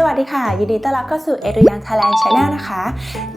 สวัสดีค่ะ ยินดีต้อนรับเข้าสู่เอริยังทาแลนด์ชาแนลนะคะ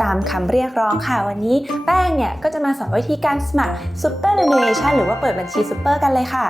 ตามคำเรียกร้องค่ะ วันนี้แป้งเนี่ย ก็จะมาสอนวิธีการสมัคร Super Remuneration หรือว่าเปิดบัญชี Super กันเลยค่ะ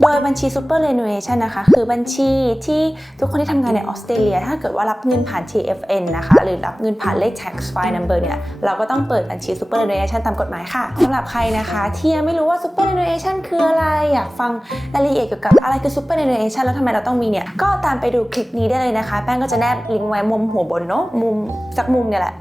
โดยบัญชี Super Remuneration นะคะ คือบัญชีที่ทุกคนที่ทำงานในออสเตรเลีย ถ้าเกิดว่ารับเงินผ่าน TFN นะคะ หรือรับเงินผ่านเลข tax file number เนี่ย เราก็ต้องเปิดบัญชี Super Remuneration ตามกฎหมายค่ะสำหรับใครนะคะที่ยังไม่รู้ว่า Super Remuneration คืออะไร อยากฟังรายละเอียดเกี่ยวกับอะไรคือ Super Remuneration แล้วทำไมเราต้องมีเนี่ย ก็ตามไปดูคลิปนี้ได้เลยนะคะ แป้งก็จะแนบลิงก์ไว้มุมหัวบนเนาะมุมสักมุมเนี่ยแหละ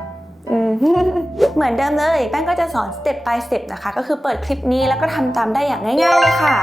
เหมือนเดิมเลยแป้งก็จะสอน step by step นะคะ ก็คือเปิดคลิปนี้แล้วก็ทำตามได้อย่างง่าย ๆ เลยค่ะ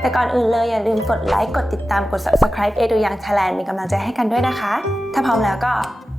แต่ก่อนอื่นเลยอย่าลืมกดไลค์กดติดตามกด subscribe เอดูยัง Thailand มีกำลังใจให้กันด้วยนะคะ ถ้าพร้อมแล้วก็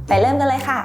ไปเริ่มกันเลยค่ะ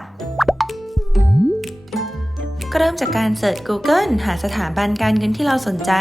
ก็เริ่มจากการเสิร์ช Google หาสถาบันการเงินที่เราสนใจ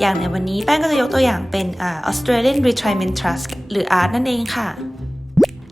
อย่างในวันนี้แป้งก็จะยกตัวอย่างเป็น Australian Retirement Trust หรือ ART นั่นเองค่ะ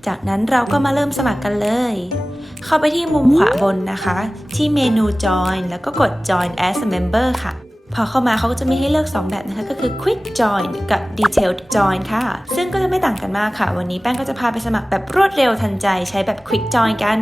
จากนั้นเราก็มาเริ่มสมัครกันเลย เข้าไปที่มุมขวาบนนะคะ ที่เมนู Join แล้วก็กด Join as a member ค่ะ พอเข้ามาเขาก็จะมีให้เลือก 2 แบบนะคะ ก็คือ Quick Join กับ Detailed Join ค่ะ ซึ่งก็จะไม่ต่างกันมากค่ะ วันนี้แป้งก็จะพาไปสมัครแบบรวดเร็วทันใจใช้แบบ Quick Join กัน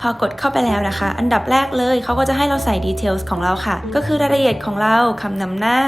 พอกดเข้าไปแล้วนะคะ อันดับแรกเลยเขาก็จะให้เราใส่ Details ของเราค่ะ ก็คือรายละเอียดของเราคำนำหน้า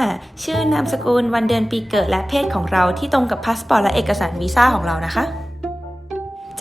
ชื่อนามสกุล วันเดือนปีเกิดและเพศของเราที่ตรงกับพาสปอร์ตและเอกสารวีซ่าของเรานะคะ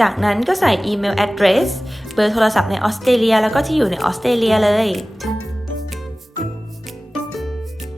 จากนั้นก็ใส่อีเมล address เบอร์โทรศัพท์ในออสเตรเลียแล้วก็ที่อยู่ในออสเตรเลียเลย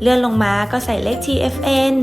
เลื่อนลงมาก็ใส่เลข TFN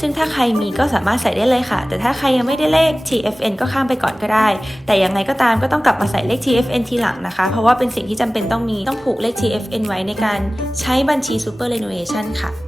ซึ่งถ้าใครมีก็สามารถใส่ได้เลยค่ะ แต่ถ้าใครยังไม่ได้เลข TFN ก็ข้ามไปก่อนก็ได้ แต่ยังไงก็ตามก็ต้องกลับมาใส่เลข TFN ทีหลังนะคะ เพราะว่าเป็นสิ่งที่จำเป็นต้องมีต้องผูกเลข TFN ไว้ในการใช้บัญชี Superannuation ค่ะ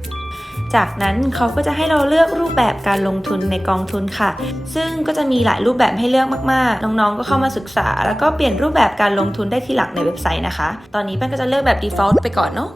จากนั้นเขาก็จะให้เราเลือกรูปแบบการลงทุนในกองทุนค่ะ ซึ่งก็จะมีหลายรูปแบบให้เลือกมากๆ น้องๆ ก็เข้ามาศึกษา แล้วก็เปลี่ยนรูปแบบการลงทุนได้ที่หลังในเว็บไซต์นะคะ ตอนนี้แป้งก็จะเลือกแบบ default ไปก่อนเนาะ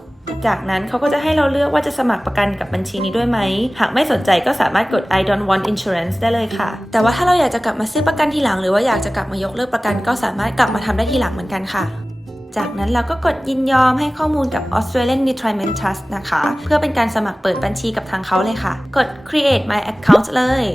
จากนั้นเขาก็จะให้เราเลือกว่าจะสมัครประกันกับบัญชีนี้ด้วยไหม หากไม่สนใจก็สามารถกด I don't want insurance ได้เลยค่ะ แต่ว่าถ้าเราอยากจะกลับมาซื้อประกันทีหลัง หรือว่าอยากจะกลับมายกเลิกประกันก็สามารถกลับมาทำได้ทีหลังเหมือนกันค่ะ จากนั้นเราก็กดยินยอมให้ข้อมูลกับ Australian Retirement Trust นะคะ เพื่อเป็นการสมัครเปิดบัญชีกับทางเขาเลยค่ะ กด create my account เลย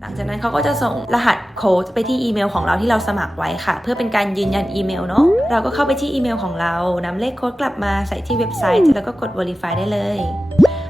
หลังจากนั้นเขาก็จะส่งรหัสโค้ดไปที่อีเมลของเราที่เราสมัครไว้ค่ะ เพื่อเป็นการยืนยันอีเมลเนาะเราก็เข้าไปที่อีเมลของเรานำเลขโค้ดกลับมาใส่ที่เว็บไซต์ แล้วก็กด verify ได้เลย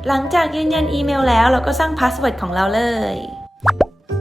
หลังจากยืนยันอีเมลแล้วเราก็สร้างพาสเวิร์ดของเราเลย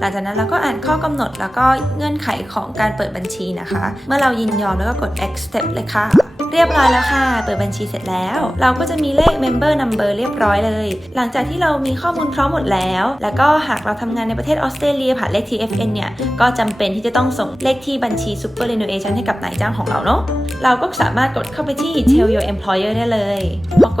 ลังจากนั้นเราก็อ่านข้อกำหนดแล้วก็เงื่อนไขของการเปิดบัญชีนะคะ เมื่อเรายินยอมแล้วก็กด accept เลยค่ะเรียบร้อยแล้วค่ะ เปิดบัญชีเสร็จแล้ว เราก็จะมีเลข member number เรียบร้อยเลย หลังจากที่เรามีข้อมูลพร้อมหมดแล้ว แล้วก็หากเราทำงานในประเทศออสเตรเลียผ่านเลข TFN เนี่ย ก็จำเป็นที่จะต้องส่งเลขที่บัญชี superannuation ให้กับนายจ้างของเราเนาะ เราก็สามารถกดเข้าไปที่ tell your employer ได้เลย พอก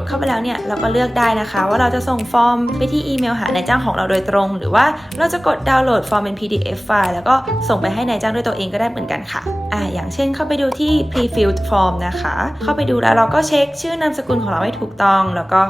ดเข้าไปแล้วเนี่ยเราก็เลือกได้นะคะ ว่าเราจะส่งฟอร์มไปที่อีเมลหานายจ้างของเราโดยตรง หรือว่าเราจะกดดาวน์โหลดฟอร์มเป็น PDF ไฟล์แล้วก็ส่งไปให้นายจ้างด้วยตัวเองก็ได้เหมือนกันค่ะ อ่าอย่างเช่นเข้าไปดูที่ pre-filled form นะคะเข้าไปดูแล้วเราก็เช็คชื่อนามสกุลของเราให้ถูกต้อง แล้วก็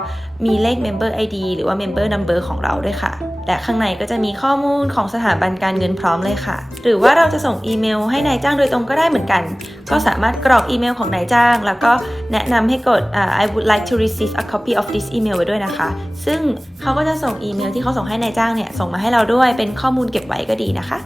มีเลข member ID หรือว่า member number ของเราด้วยค่ะ และข้างในก็จะมีข้อมูลของสถาบันการเงินพร้อมเลยค่ะ หรือว่าเราจะส่งอีเมลให้นายจ้างโดยตรงก็ได้เหมือนกัน ก็สามารถกรอกอีเมลของนายจ้าง แล้วก็แนะนำให้กด I would like to receive a copy of this email ไว้ด้วยนะคะ ซึ่งเขาก็จะส่งอีเมลที่เขาส่งให้นายจ้างเนี่ยส่งมาให้เราด้วยเป็นข้อมูลเก็บไว้ก็ดีนะคะ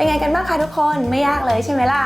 เป็นไงกันบ้างคะทุกคนไม่ยากเลยใช่ไหมล่ะ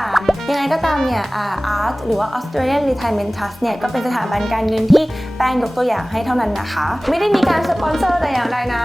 ยังไงก็ตามเนี่ยอา ART หรือว่า Australian Retirement Trust เนี่ยก็เป็นสถาบันการเงินที่แป้งยกตัวอย่างให้เท่านั้นนะคะ ไม่ได้มีการสปอนเซอร์แต่อย่างใดนะ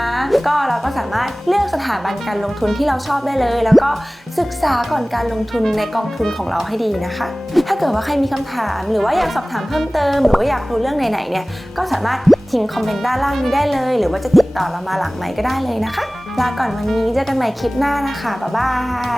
ก็เราก็สามารถเลือกสถาบันการลงทุนที่เราชอบได้เลย แล้วก็ศึกษาก่อนการลงทุนในกองทุนของเราให้ดีนะคะ ถ้าเกิดว่าใครมีคำถามหรือว่าอยากสอบถามเพิ่มเติม หรือว่าอยากรู้เรื่องไหนๆเนี่ยก็สามารถทิ้งคอมเมนต์ด้านล่างนี้ได้เลย หรือว่าจะติดต่อเรามาหลังไหมก็ได้เลยนะคะ ลาก่อนวันนี้เจอกันใหม่คลิปหน้านะคะ บ๊ายบา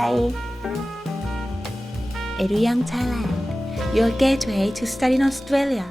ย Eduyang Thailand, your gateway to study in Australia.